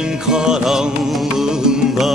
gecenin karanlığında.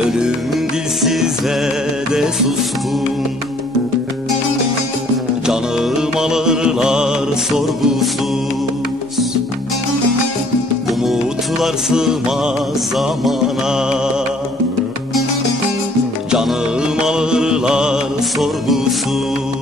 Ölüm dilsiz ve de suskun. Canım alırlar sorgusuz. Umutlar sığmaz zamana. Canım alırlar sorgusuz.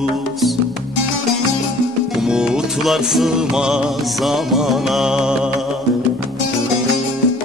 Umutlar sığmaz zamana.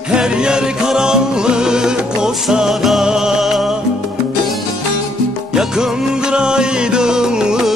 Her yer karanlık olsa da Yakındır aydınlıklar.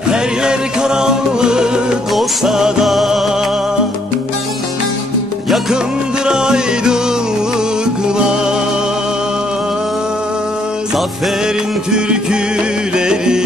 Her yer karanlık olsa da Yakındır Zaferin türkülerini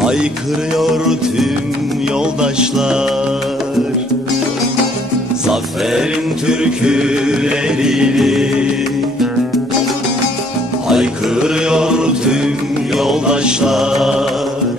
Haykırıyor tüm yoldaşlar. Zaferin türkülerini Haykırıyor tüm yoldaşlar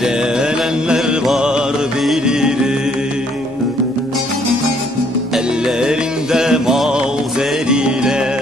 Direnenler var bilirim. Ellerinde mavzeriyle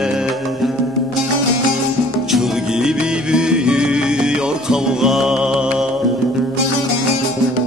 Çıl gibi büyüyor kavga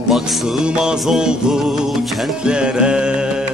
Bak sığmaz oldu kentlere.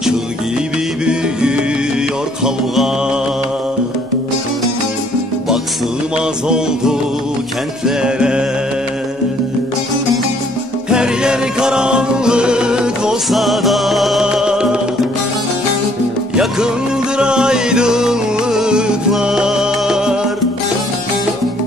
Çıl gibi büyüyor kavga Bak sığmaz oldu kentlere. Her yer karanlık olsa da Yakındır aydınlıklar.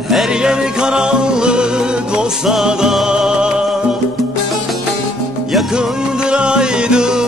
Her yer karanlık olsa da Yakındır aydınlıklar.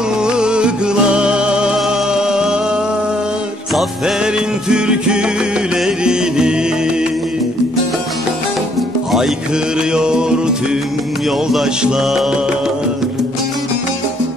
Zaferin türkülerini Haykırıyor tüm yoldaşlar.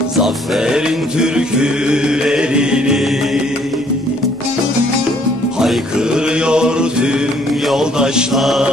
Zaferin türkülerini Haykırıyor tüm yoldaşlar